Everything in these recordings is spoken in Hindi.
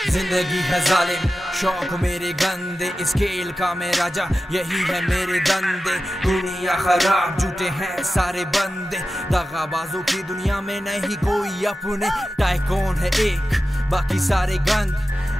ज़िंदगी है जालिम, शौक मेरे गंदे, इस खेल का मैं राजा यही है मेरे दंदे दुनिया खराब, झूठे हैं सारे बंदे। दगाबाजों की दुनिया में नहीं कोई अपने। टाइकोन है एक, बाकी सारे गंद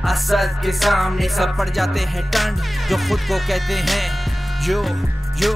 असद के सामने सब पड़ जाते हैं टंड। जो खुद को कहते हैं जो जो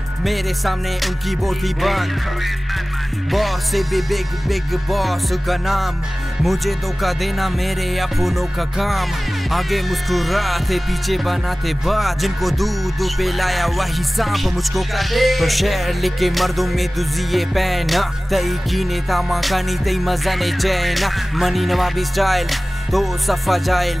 मेरे सामने उनकी बोली बंद। बॉस से भी बिग बिग बॉस का नाम। मुझे धोखा देना मेरे अपनों का काम। आगे मुस्कुराते, पीछे बनाते बात। जिनको दूध पिलाया वही सांप मुझको तो शहर लिखे मर्दों में तुझिए पहना तई की नेता माँ का नहीं, तई मज़ा ने चैना मनी नवाबी स्टाइल तो सफ़ा जाइल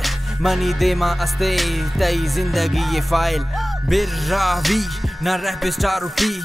मनी दे माँ अस्ते तई ज़िंदगी ये फ़ाइल। बिर्रावी na rap star uti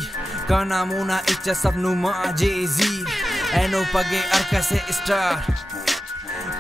Kana muna icha sabnu ma Jay-Z Eno page arka se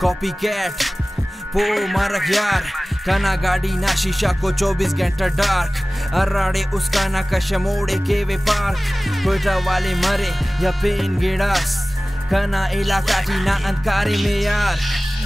star Copycat Po marak यार। काना गाड़ी ना शीशा को 24 घंटा डार्क अराड़े उसका ना कश मोड़े के वे पार्क कोयटा वाले मरे या पेन गिड़ास काना इलाका ना अंधकारे में यार।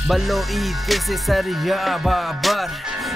बल्लो ईद कैसे सर या बाबर।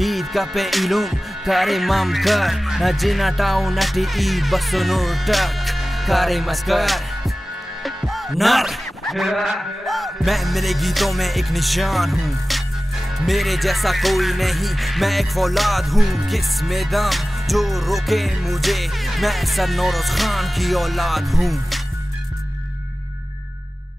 ईद का पे इलूम kare mamkar na jina tau nati i basono tak kare maskar नर। मैं मेरे गीतों में एक निशान हूँ। मेरे जैसा कोई नहीं, मैं एक फौलाद हूँ। किसमें दम जो रोके मुझे? मैं सर नौरोज खान की औलाद हूँ।